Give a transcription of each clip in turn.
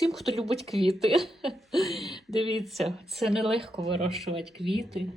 всім, хто любить квіти. Дивіться, це нелегко вирощувати квіти.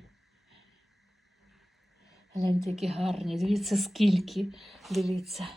Гляньте, які гарні. Дивіться, скільки. Дивіться.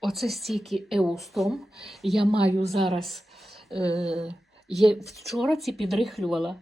Оце стільки еустом. Я маю зараз. Е, є, вчора ці підрихлювала.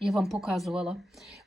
Я вам показувала.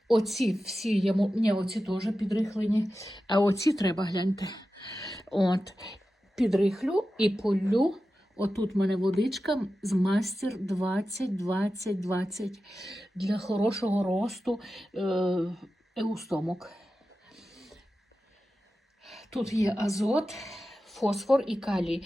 Оці всі, я, ні, оці теж підрихлені, а оці треба гляньте. От, підрихлю і полю. Отут в мене водичка з мастер 20, 20, 20 для хорошого росту е, еустомок. Тут є азот, фосфор і калій.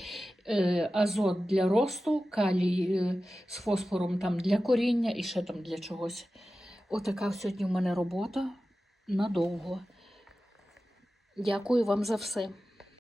Е, азот для росту, калій е, з фосфором там для коріння і ще там для чогось. Отака сьогодні в мене робота надовго. Дякую вам за все.